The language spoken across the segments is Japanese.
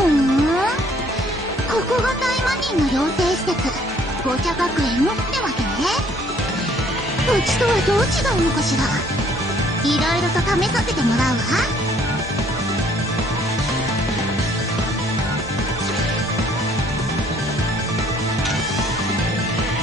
ふん。ここが大魔人の養成施設五茶学園ってわけね。うちとはどう違うのかしら。いろいろと試させてもらうわ。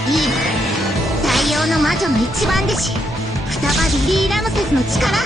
いいわ。太陽の魔女の一番弟子。双葉リリー・ラムセスの力。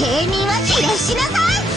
平民は避難しなさい